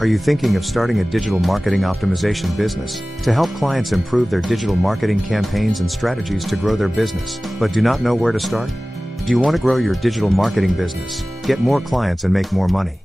Are you thinking of starting a digital marketing optimization business to help clients improve their digital marketing campaigns and strategies to grow their business, but do not know where to start? Do you want to grow your digital marketing business, get more clients, and make more money?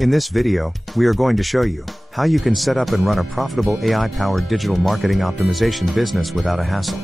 In this video, we are going to show you how you can set up and run a profitable AI powered digital marketing optimization business without a hassle.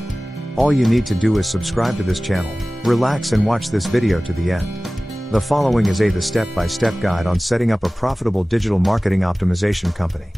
All you need to do is subscribe to this channel, relax, and watch this video to the end. The following is a the step-by-step guide on setting up a profitable digital marketing optimization company.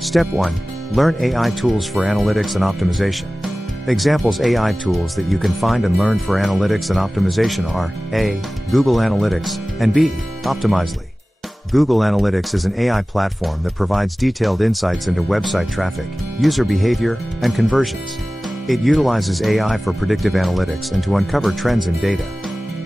Step 1. Learn AI tools for analytics and optimization. Examples AI tools that you can find and learn for analytics and optimization are A. Google Analytics, and B. Optimizely. Google Analytics is an AI platform that provides detailed insights into website traffic, user behavior, and conversions. It utilizes AI for predictive analytics and to uncover trends in data.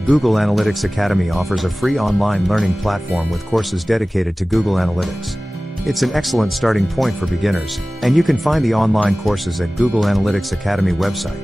Google Analytics Academy offers a free online learning platform with courses dedicated to Google Analytics. It's an excellent starting point for beginners, and you can find the online courses at Google Analytics Academy website.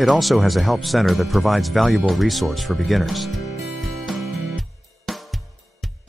It also has a help center that provides valuable resource for beginners.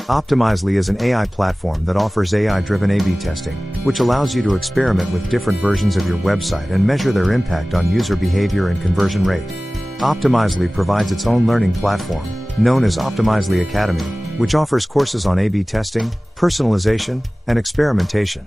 Optimizely is an AI platform that offers AI-driven A-B testing, which allows you to experiment with different versions of your website and measure their impact on user behavior and conversion rate. Optimizely provides its own learning platform, known as Optimizely Academy, which offers courses on A-B testing, personalization, and experimentation.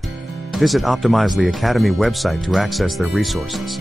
Visit Optimizely Academy website to access their resources.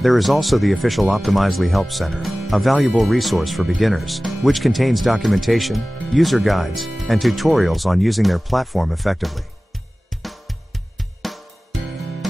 There is also the official Optimizely Help Center, a valuable resource for beginners, which contains documentation, user guides, and tutorials on using their platform effectively.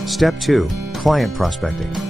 Step 2. Client Prospecting.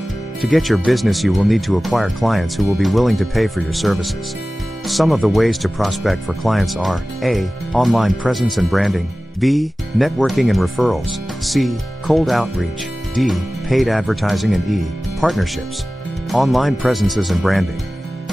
To get your business, you will need to acquire clients who will be willing to pay for your services. Some of the ways to prospect for clients are A. Online presence and branding, B. Networking and referrals, C. Cold outreach, D. Paid advertising, and E. Partnerships. Online presences and branding.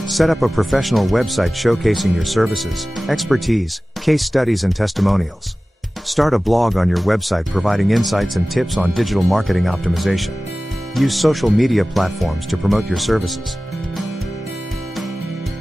Set up a professional website showcasing your services, expertise, case studies, and testimonials. Start a blog on your website providing insights and tips on digital marketing optimization. Use social media platforms to promote your services.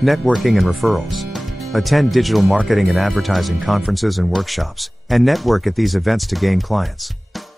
Networking and referrals. Attend digital marketing and advertising conferences and workshops, and network at these events to gain clients.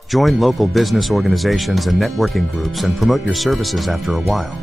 Join local business organizations and networking groups and promote your services after a while.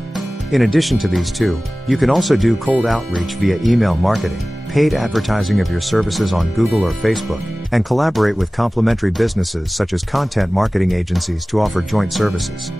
In addition to these two, you can also do cold outreach via email marketing, paid advertising of your services on Google or Facebook, and collaborate with complementary businesses such as content marketing agencies to offer joint services.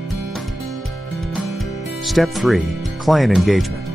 Step 3 Client Engagement.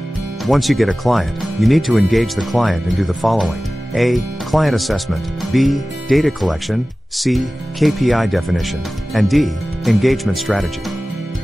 Once you get a client, you need to engage the client and do the following A. Client assessment, B. Data collection, C. KPI definition, and D. Engagement strategy.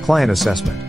Client assessment.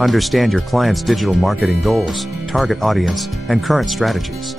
Understand your client's digital marketing goals, target audience, and current strategies.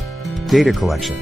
Data collection.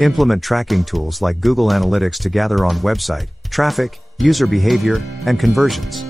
Implement tracking tools like Google Analytics to gather on website, traffic, user behavior, and conversions.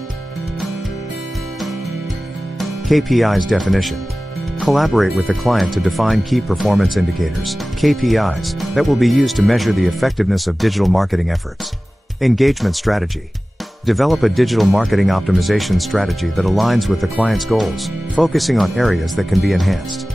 KPIs definition. Collaborate with the client to define key performance indicators, KPIs, that will be used to measure the effectiveness of digital marketing efforts. Engagement strategy. Develop a digital marketing optimization strategy that aligns with the client's goals, focusing on areas that can be enhanced.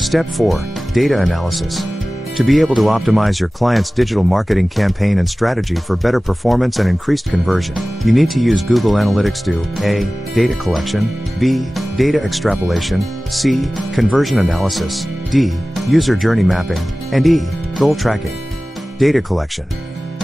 Step 4 Data analysis. To be able to optimize your client's digital marketing campaign and strategy for better performance and increased conversion, you need to use Google Analytics to A. Data collection, B. Data extrapolation, C. Conversion analysis, D. User journey mapping, and E. Goal tracking. Data collection.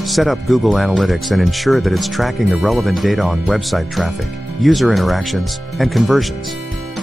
Set up Google Analytics and ensure that it's tracking the relevant data on website traffic, user interactions, and conversions.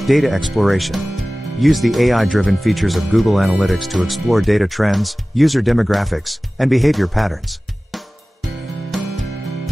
Data exploration. Use the AI-driven features of Google Analytics to explore data trends, user demographics, and behavior patterns.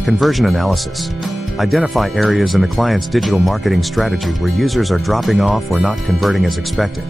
Conversion analysis. Identify areas in the client's digital marketing strategy where users are dropping off or not converting as expected.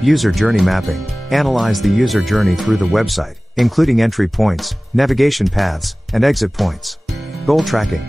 User journey mapping. Analyze the user journey through the website, including entry points, navigation paths, and exit points. Goal tracking.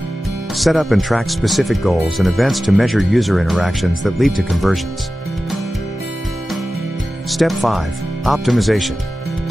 Set up and track specific goals and events to measure user interactions that lead to conversions. Step 5 Optimization.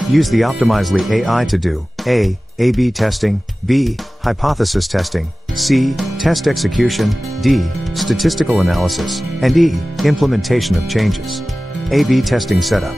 Use the Optimizely AI to do A. A B testing, B. Hypothesis testing, C. Test execution, D. Statistical analysis, and E. Implementation of changes. A B testing setup.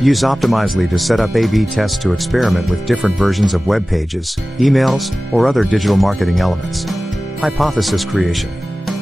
Use Optimizely to set up A-B tests to experiment with different versions of web pages, emails, or other digital marketing elements. Hypothesis creation.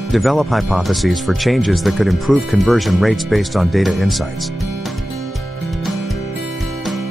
Develop hypotheses for changes that could improve conversion rates based on data insights.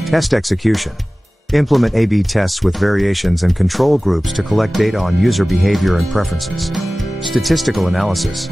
Test execution. Implement A-B tests with variations and control groups to collect data on user behavior and preferences. Statistical analysis.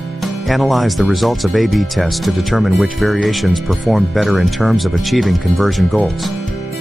Analyze the results of A-B tests to determine which variations performed better in terms of achieving conversion goals.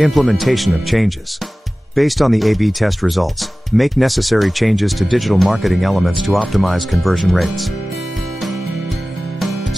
Implementation of changes. Based on the A-B test results, make necessary changes to digital marketing elements to optimize conversion rates.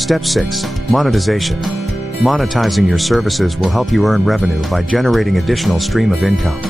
Step 6. Monetization. Monetizing your services will help you earn revenue by generating additional stream of income.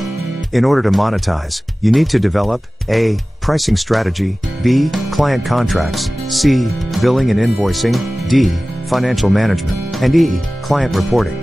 In order to monetize, you need to develop A. Pricing strategy, B. Client contracts, C. Billing and invoicing, D. Financial management, and E. Client reporting.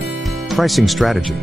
Pricing strategy.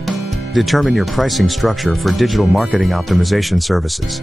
Determine your pricing structure for digital marketing optimization services.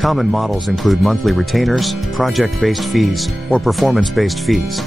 Common models include monthly retainers, project based fees, or performance based fees.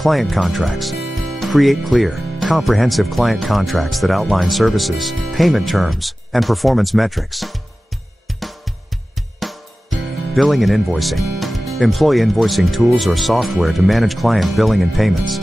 Client contracts. Create clear, comprehensive client contracts that outline services, payment terms, and performance metrics. Billing and invoicing. Employ invoicing tools or software to manage client billing and payments.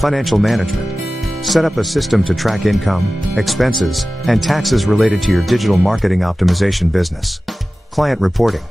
Financial management. Set up a system to track income, expenses, and taxes related to your digital marketing optimization business. Client reporting.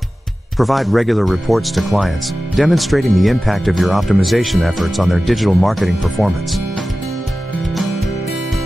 Provide regular reports to clients, demonstrating the impact of your optimization efforts on their digital marketing performance.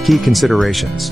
Key considerations.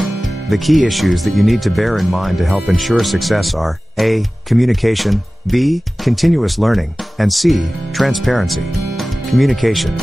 The key issues that you need to bear in mind to help ensure success are A. Communication, B. Continuous learning, and C. Transparency. Communication.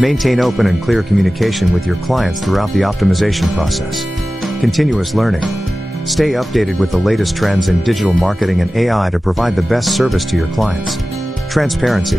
Maintain open and clear communication with your clients throughout the optimization process. Continuous learning. Stay updated with the latest trends in digital marketing and AI to provide the best service to your clients. Transparency.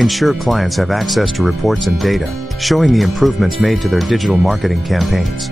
Ensure clients have access to reports and data, showing the improvements made to their digital marketing campaigns.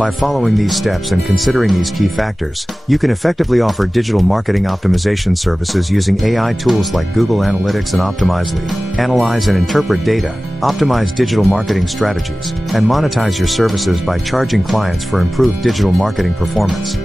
By following these steps and considering these key factors, you can effectively offer digital marketing optimization services using AI tools like Google Analytics and Optimizely, analyze and interpret data, optimize digital marketing strategies, and monetize your services by charging clients for improved digital marketing performance.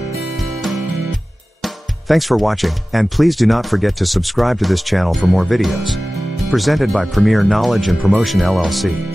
Thanks for watching, and please do not forget to subscribe to this channel for more videos. Presented by Premier Knowledge and Promotion LLC.